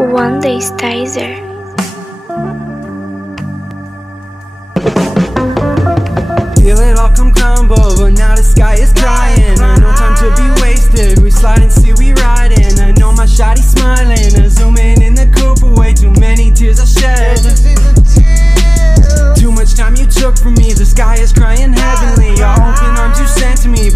Wendelstyzer. Feel it all come but now the sky is.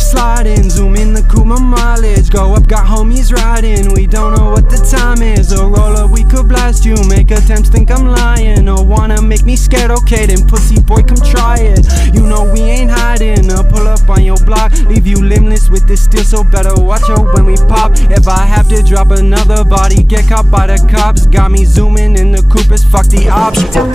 Sliding. Zoom in the coupe, my mileage go up. Got homies riding. We don't know what the time is. A roller, we could blast you. Make attempts, think I'm lying. Or wanna make me scared? Okay, then pussy boy, come try it. You know we ain't hiding. I'll pull up on your block, leave you limbless with this steel. So better watch out when we pop. If I have to drop another body, get caught by the cops. Got me zooming in the coupe, it's fuck the ops. Fuck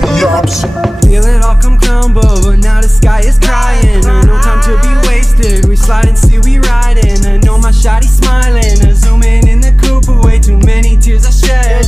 the ops. Feel it all come crumble, but now the sky is crying. Wasted. We slide and see we riding. I know my shotty smiling. I zoom in in the coupe, way too many tears I shed.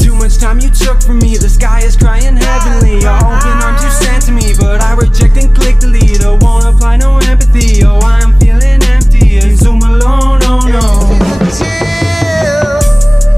Too much time you took from me. The sky is crying heavenly. Your open arms you sent to me, but I reject and click delete. I won't apply no empathy. Oh, I'm feeling empty. I zoom alone. Oh no.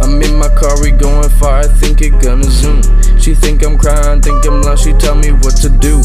I'm in my car, we going far, I think it gonna zoom. She think I'm crying, think I'm lost, she tell me what to do.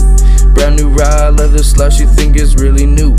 Brand new ride, leather slush, she think it's really new.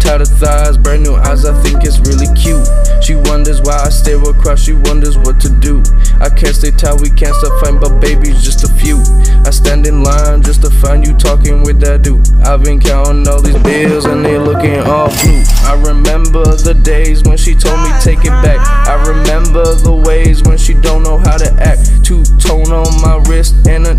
Tattered thighs, brand new eyes, I think it's really cute. She wonders why I stare across, she wonders what to do. I can't stay tight, we can't stop fighting, but baby's just a few. I stand in line just to find you talking with that dude. I've been counting all these bills and they looking all blue. I remember the days when she told me take it back. I remember the ways when she don't know how to act. Two tone on my wrist and an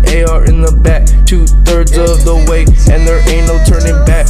AR in the back. Two thirds of the way and there ain't no turning back.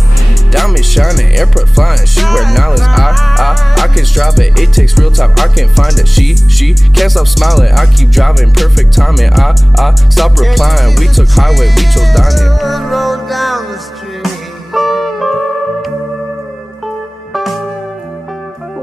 Diamond shining, airport flying. She wear knowledge. I, I, I can strive it. It takes real time. I can't find it. She, she can't stop smiling. I keep driving, perfect timing. I, I stop replying. We took highway, we chose dining.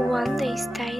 Wendelstyzer.